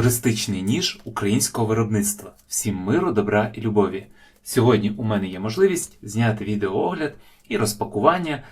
туристичний ніж українського виробництва. Всім миру, добра і любові. Сьогодні у мене є можливість зняти відеоогляд і розпакування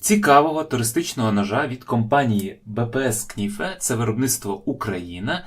цікавого туристичного ножа від компанії BPS Knife. Це виробництво Україна.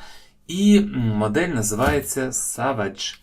І модель називається Savage.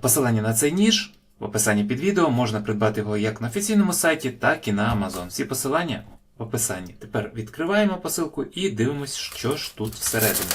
Посилання на цей ніж в описанні під відео можна придбати його як на офіційному сайті, так і на Amazon. Всі посилання в описанні. Тепер відкриваємо посилку і дивимось, що ж тут всередині.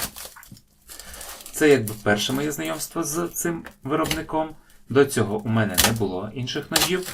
Це якби перше моє знайомство з цим виробником. До цього у мене не було інших ножів.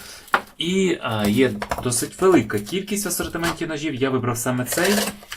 І а, є досить велика кількість в асортименті ножів. Я вибрав саме цей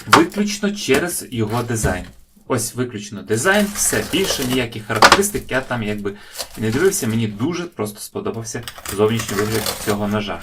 виключно через його дизайн. Ось виключно дизайн, все більше ніяких характеристик. Я там якби не дивився, мені дуже просто сподобався зовнішній вигляд цього ножа.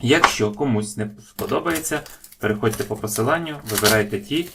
Якщо комусь не сподобається, переходьте по посиланню, вибирайте ті,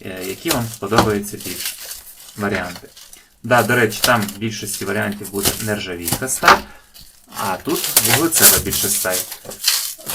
е, які вам сподобаються більше варіанти. Да, до речі, там в більшості варіантів буде нержавійка сталь, а тут вуглецева більше сталь.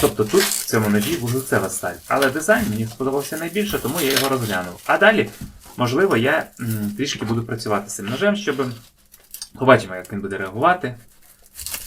Тобто тут в цьому ножі вуглецева сталь. Але дизайн мені сподобався найбільше, тому я його розглянув. А далі, можливо, я трішки буду працювати з цим ножем, щоб побачимо, як він буде реагувати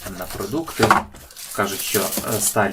там, на продукти. Кажуть, що е, сталь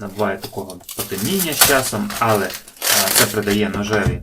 набуває такого потемніння з часом, але е, це придає ножеві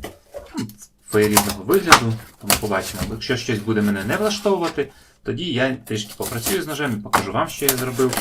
своєрідного вигляду. Тому побачимо. Якщо щось буде мене не влаштовувати, тоді я трішки попрацюю з ножем і покажу вам, що я зробив,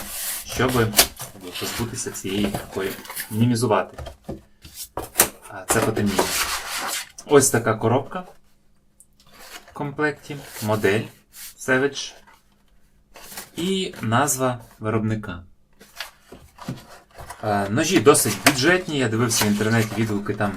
щоб позбутися цієї такої, мінімізувати це потемніння. Ось така коробка в комплекті, модель Savage і назва виробника. Ножі досить бюджетні. Я дивився в інтернеті відгуки там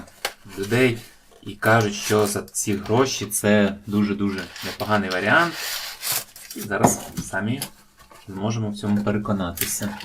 людей і кажуть, що за ці гроші це дуже-дуже непоганий варіант. І зараз самі зможемо в цьому переконатися.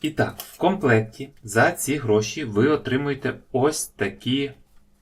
І так, в комплекті за ці гроші ви отримуєте ось такі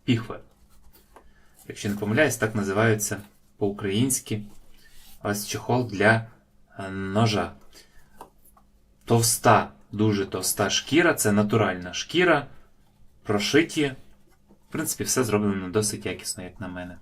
піхви. Якщо не помиляюсь, так називаються по-українськи ось чехол для е, ножа. Товста, дуже товста шкіра, це натуральна шкіра, прошиті. В принципі, все зроблено досить якісно, як на мене.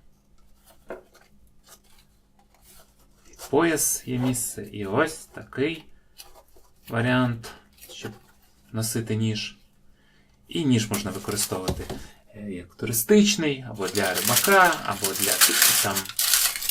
Пояс є місце. І ось такий варіант, щоб носити ніж. І ніж можна використовувати е, як туристичний, або для рибака, або для там,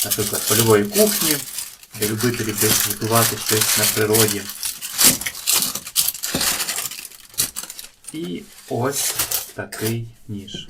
наприклад, польової кухні, для любителів десь готувати щось на природі. І ось такий ніж.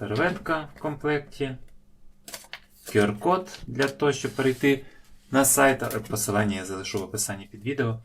Серветка в комплекті. QR-код для того, щоб перейти на сайт. Посилання я залишу в описанні під відео.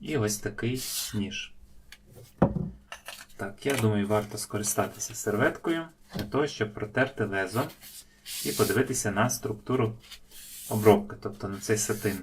І ось такий ніж. Так, я думаю, варто скористатися серветкою для того, щоб протерти лезо і подивитися на структуру обробки, тобто на цей сатин.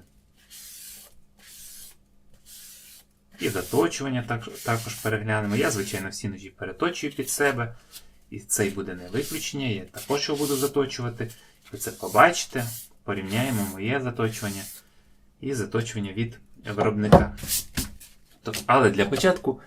І заточування також переглянемо. Я, звичайно, всі ножі переточую під себе. І цей буде не виключення, я також його буду заточувати. Ви це побачите. Порівняємо моє заточування і заточування від виробника. Але для початку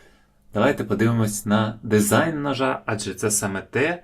давайте подивимось на дизайн ножа, адже це саме те,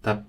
та,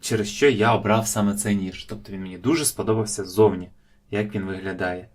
через що я обрав саме цей ніж. Тобто він мені дуже сподобався ззовні, як він виглядає.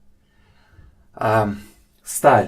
А, сталь.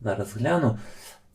Зараз гляну.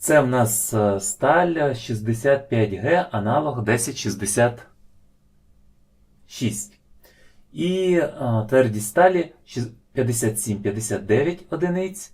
Це в нас е, сталь 65G, аналог 1066. І е, твердість сталі 57-59 одиниць.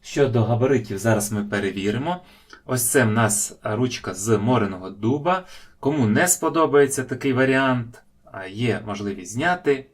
Щодо габаритів, зараз ми перевіримо. Ось це в нас ручка з мореного дуба. Кому не сподобається такий варіант, є можливість зняти.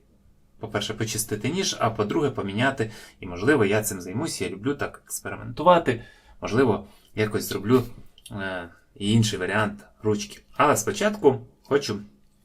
По-перше, почистити ніж, а по-друге, поміняти. І, можливо, я цим займуся. Я люблю так експериментувати. Можливо, якось зроблю е, інший варіант ручки. Але спочатку хочу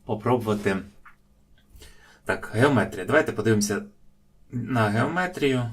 попробувати. Так, геометрія. Давайте подивимося на геометрію.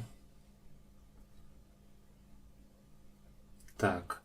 Так.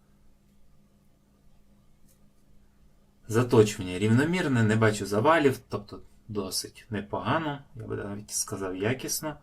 Заточування рівномірне, не бачу завалів, тобто досить непогано, я би навіть сказав якісно.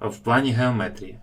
В плані геометрії.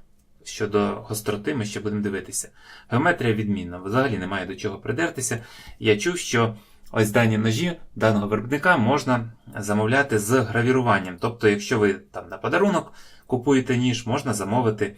Щодо гостроти, ми ще будемо дивитися. Геометрія відмінна, взагалі немає до чого придертися. Я чув, що ось дані ножі даного виробника можна замовляти з гравіруванням. Тобто, якщо ви там на подарунок купуєте ніж, можна замовити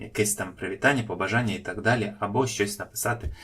якесь там привітання, побажання і так далі, або щось написати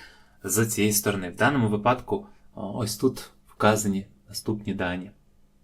з цієї сторони. В даному випадку ось тут вказані наступні дані.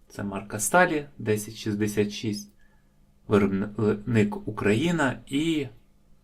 Це марка Сталі 1066, виробник Україна і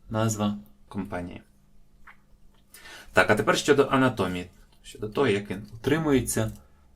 назва компанії. Так, а тепер щодо анатомії. Щодо того, як він утримується,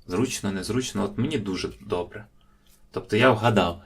зручно, незручно, от мені дуже добре. Тобто я вгадав.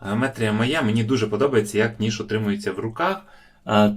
Геометрія моя, мені дуже подобається, як ніж утримується в руках.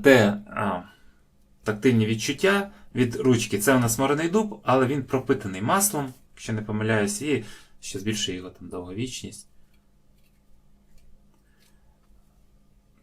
Те а, тактильні відчуття від ручки. Це у нас морений дуб, але він пропитаний маслом, якщо не помиляюсь, і що збільшує його там довговічність.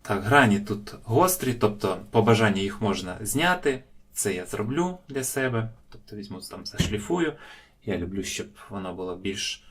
Так, грані тут гострі, тобто по бажанню їх можна зняти. Це я зроблю для себе. Тобто візьму там зашліфую. Я люблю, щоб воно було більш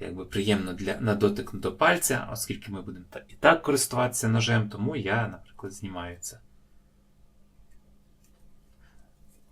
якби, приємно для, на дотик до пальця, оскільки ми будемо і так користуватися ножем, тому я, наприклад, знімаю це.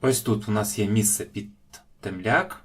Ось тут у нас є місце під темляк.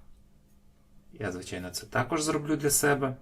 Я, звичайно, це також зроблю для себе.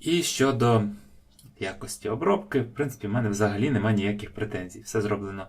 І щодо якості обробки, в принципі, в мене взагалі немає ніяких претензій. Все зроблено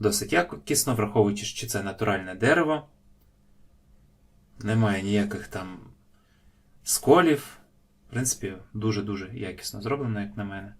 досить якісно, враховуючи, що це натуральне дерево. Немає ніяких там сколів. В принципі, дуже-дуже якісно зроблено, як на мене.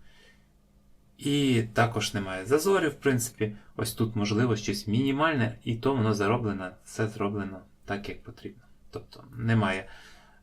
І також немає зазорів, в принципі. Ось тут, можливо, щось мінімальне, і то воно зароблено, все зроблено так, як потрібно. Тобто немає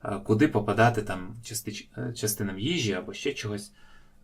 е, куди попадати там е, частинам їжі або ще чогось,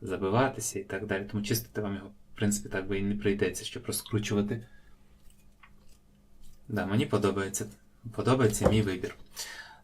забиватися і так далі. Тому чистити вам його, в принципі, так би і не прийдеться, щоб розкручувати. Да, мені подобається. Подобається мій вибір.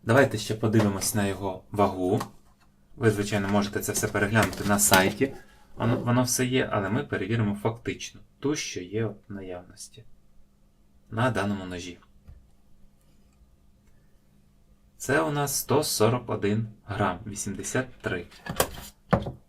Давайте ще подивимось на його вагу. Ви, звичайно, можете це все переглянути на сайті. Воно, воно все є, але ми перевіримо фактично ту, що є в наявності на даному ножі. Це у нас 141 грам 83.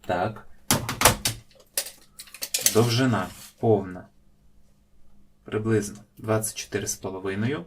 Так. Довжина повна. Приблизно 24,5.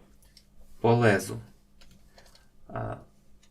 По лезу.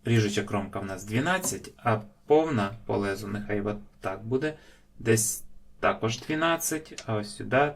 Ріжуча кромка в нас 12, а повна по лезу, нехай от так буде. Десь також 12, а ось сюди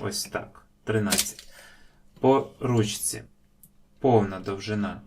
ось так. 13. По ручці повна довжина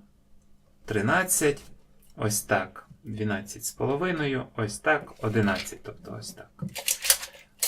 13, ось так 12,5, ось так 11, тобто ось так.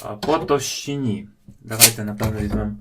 По товщині. Давайте, напевно, візьмемо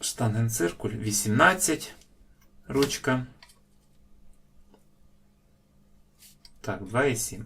штангенциркуль 18 ручка. Так, 2,7.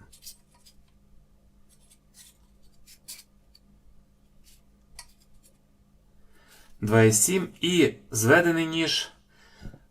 Два і сім. І зведений ніж.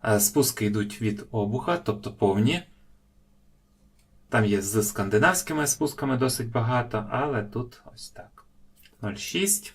Е, Спуски йдуть від обуха, тобто повні. Там є з скандинавськими спусками досить багато, але тут ось так. 0,6.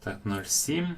Так, 0,7.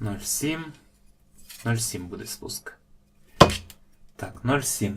0,7. 0,7 буде спуск. Так, 0,7.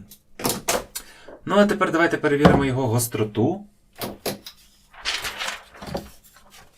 Ну, а тепер давайте перевіримо його гостроту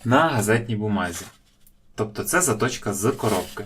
на газетній бумазі. Тобто це заточка з коробки.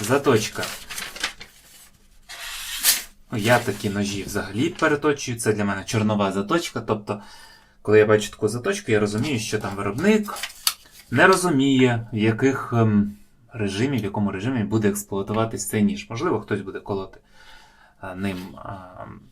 Заточка. Я такі ножі взагалі переточую. Це для мене чорнова заточка. Тобто, коли я бачу таку заточку, я розумію, що там виробник не розуміє, в яких ем, режимі, в якому режимі буде експлуатуватись цей ніж. Можливо, хтось буде колоти ним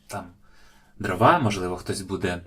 там дрова, можливо, хтось буде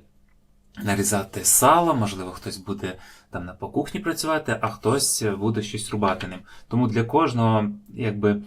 нарізати сало, можливо, хтось буде там на по кухні працювати, а хтось буде щось рубати ним. Тому для кожного якби,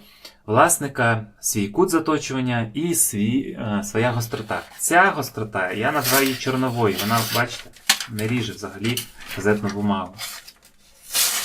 власника свій кут заточування і свій, е, своя гострота. Ця гострота, я називаю її чорновою. Вона, бачите, не ріже взагалі газетну бумагу.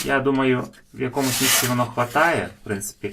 Я думаю, в якомусь місці воно хватає, в принципі.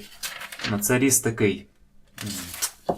Ну це різ такий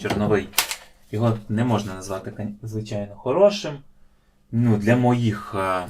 чорновий. Його не можна назвати, звичайно, хорошим. Ну, для моїх е,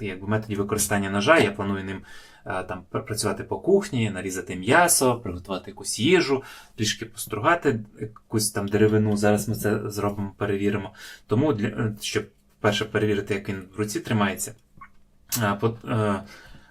якби методів використання ножа. Я планую ним е, там працювати по кухні, нарізати м'ясо, приготувати якусь їжу, трішки постругати якусь там деревину. Зараз ми це зробимо, перевіримо. Тому для е, щоб перше перевірити, як він в руці тримається. А, по,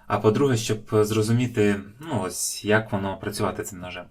а по-друге, щоб зрозуміти, ну, ось, як воно працювати цим ножем.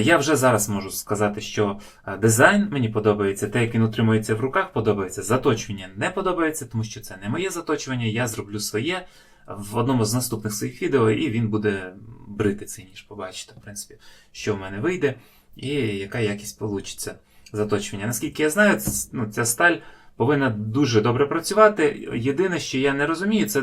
Я вже зараз можу сказати, що дизайн мені подобається, те, як він утримується в руках, подобається. Заточування не подобається, тому що це не моє заточування. Я зроблю своє в одному з наступних своїх відео, і він буде брити цей ніж. Побачите, в принципі, що в мене вийде, і яка якість получиться заточування. Наскільки я знаю, ну, ця сталь повинна дуже добре працювати. Єдине, що я не розумію, це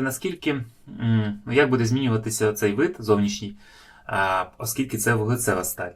наскільки ну, як буде змінюватися цей вид зовнішній, оскільки це вуглецева сталь.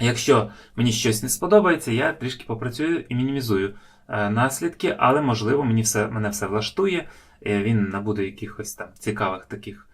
Якщо мені щось не сподобається, я трішки попрацюю і мінімізую е, наслідки, але можливо мені все, мене все влаштує. Він набуде якихось там цікавих таких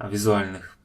е, візуальних,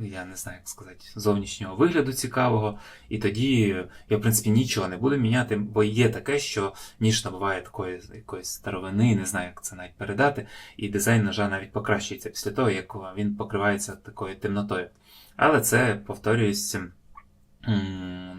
я не знаю, як сказати, зовнішнього вигляду цікавого. І тоді я, в принципі, нічого не буду міняти, бо є таке, що ніж набуває такої якоїсь старовини, не знаю, як це навіть передати, і дизайн ножа навіть покращується після того, як він покривається такою темнотою. Але це, повторююсь,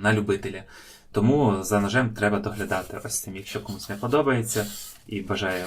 на любителя. Тому за ножем треба доглядати. Ось цим, якщо комусь не подобається і бажає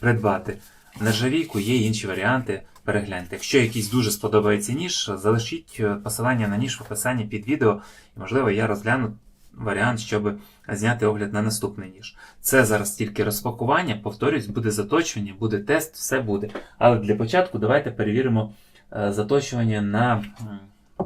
придбати нержавійку, є інші варіанти. Перегляньте. Якщо якийсь дуже сподобається ніж, залишіть е, посилання на ніж в описанні під відео, і можливо я розгляну варіант, щоб зняти огляд на наступний ніж. Це зараз тільки розпакування, повторюсь, буде заточування, буде тест, все буде. Але для початку давайте перевіримо заточування на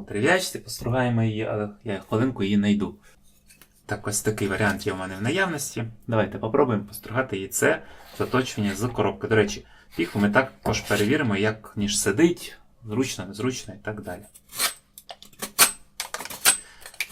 трив'ячці, постругаємо її, але я хвилинку її не йду. Так, ось такий варіант є у мене в наявності. Давайте попробуємо постругати її. Це заточування з коробки. До речі, піху ми також перевіримо, як ніж сидить, зручно, незручно і так далі.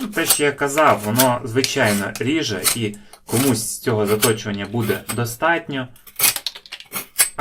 Ну, те, що я казав, воно звичайно ріже і комусь з цього заточування буде достатньо.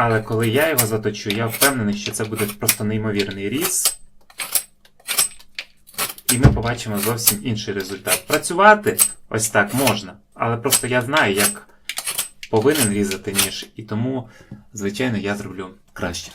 Але коли я його заточу, я впевнений, що це буде просто неймовірний різ. І ми побачимо зовсім інший результат. Працювати ось так можна, але просто я знаю, як повинен різати ніж, і тому, звичайно, я зроблю краще.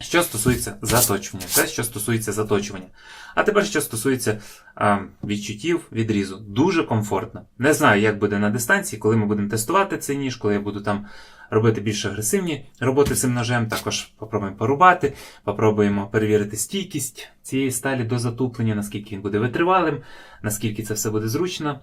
Що стосується заточування, це що стосується заточування. А тепер, що стосується а, відчуттів відрізу, дуже комфортно. Не знаю, як буде на дистанції, коли ми будемо тестувати цей ніж, коли я буду там робити більш агресивні роботи цим ножем. Також попробуємо порубати, попробуємо перевірити стійкість цієї сталі до затуплення, наскільки він буде витривалим, наскільки це все буде зручно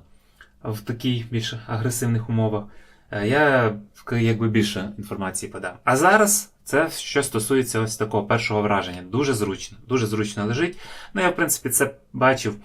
в таких більш агресивних умовах. Е, Я якби більше інформації подам. А зараз це що стосується ось такого першого враження. Дуже зручно, дуже зручно лежить. Ну, я, в принципі, це бачив.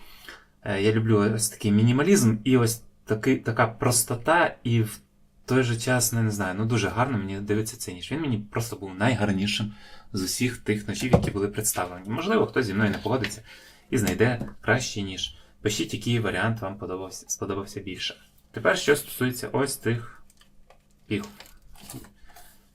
Е, Я люблю ось такий мінімалізм і ось такий, така простота, і в той же час, ну, не знаю, ну дуже гарно мені дивиться цей ніж. Він мені просто був найгарнішим з усіх тих ножів, які були представлені. Можливо, хтось зі мною не погодиться і знайде кращий ніж. Пишіть, який варіант вам подобався, сподобався більше. Тепер, що стосується ось тих піх.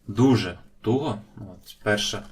Дуже туго. От, перше.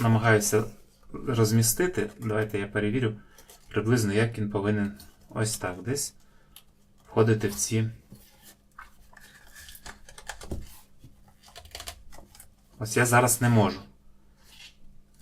Намагаюся розмістити. Давайте я перевірю приблизно, як він повинен ось так десь входити в ці. Ось я зараз не можу.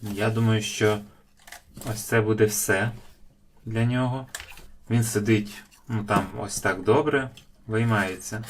Я думаю, що ось це буде все для нього. Він сидить, ну там ось так добре, виймається.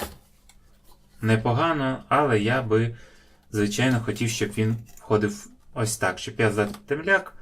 Непогано, але я би, звичайно, хотів, щоб він входив ось так, щоб я за темляк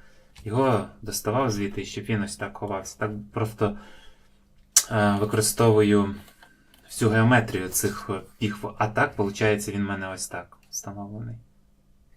його доставав звідти, щоб він ось так ховався. Так просто е, використовую всю геометрію цих піхв. А так, виходить, він в мене ось так встановлений.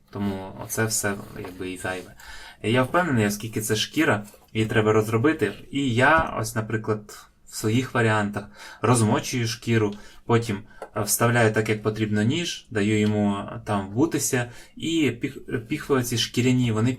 Тому оце все якби і зайве. Я впевнений, оскільки це шкіра, її треба розробити. І я, ось, наприклад, в своїх варіантах розмочую шкіру, потім е, вставляю так, як потрібно ніж, даю йому там вбутися, і піх- піхви ці шкіряні, вони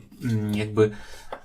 якби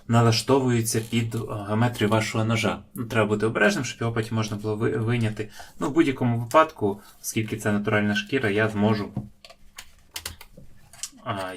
налаштовуються під е, геометрію вашого ножа. Ну, треба бути обережним, щоб його потім можна було ви- виняти. Ну, в будь-якому випадку, оскільки це натуральна шкіра, я зможу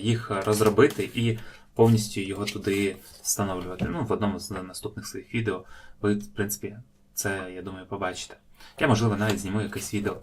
їх розробити і повністю його туди встановлювати. Ну, в одному з наступних своїх відео ви, в принципі, це, я думаю, побачите. Я, можливо, навіть зніму якесь відео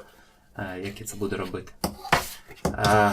як я це буду робити. Е,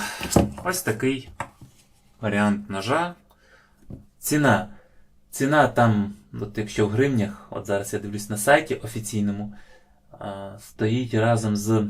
Ось такий варіант ножа. Ціна. Ціна там, от якщо в гривнях, от зараз я дивлюсь на сайті офіційному, е, стоїть разом з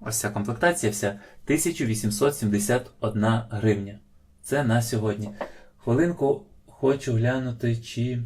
ось ця комплектація вся 1871 гривня. Це на сьогодні. Хвилинку хочу глянути, чи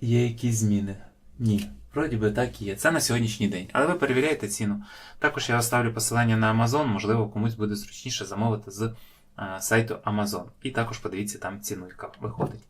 є якісь зміни. Ні, вроді би так і є. Це на сьогоднішній день. Але ви перевіряєте ціну. Також я оставлю посилання на Amazon, можливо, комусь буде зручніше замовити з е, сайту Amazon. І також подивіться там ціну, яка виходить.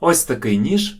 Ось такий ніж.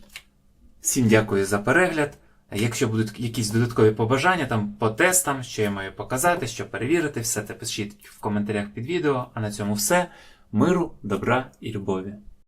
Всім дякую за перегляд. Якщо будуть якісь додаткові побажання там по тестам, що я маю показати, що перевірити, все це пишіть в коментарях під відео. А на цьому все. Миру, добра і любові.